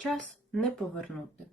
час не повернути.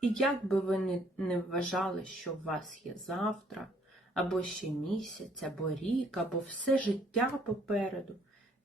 І як би ви не, вважали, що в вас є завтра, або ще місяць, або рік, або все життя попереду,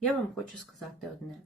я вам хочу сказати одне: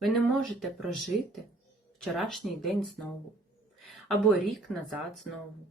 ви не можете прожити вчорашній день знову, або рік назад знову,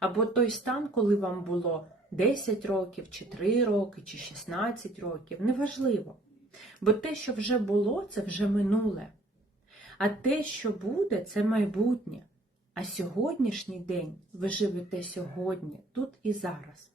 або той стан, коли вам було 10 років, чи 3 роки, чи 16 років, неважливо. Бо те, що вже було, це вже минуле. А те, що буде, це майбутнє. А сьогоднішній день ви живете сьогодні, тут і зараз.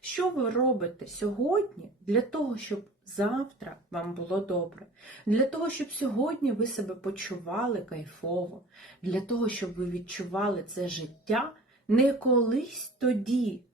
Що ви робите сьогодні для того, щоб завтра вам було добре? Для того, щоб сьогодні ви себе почували кайфово, для того, щоб ви відчували це життя не колись тоді,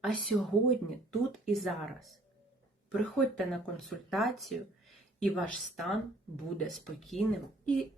а сьогодні, тут і зараз. Приходьте на консультацію, і ваш стан буде спокійним і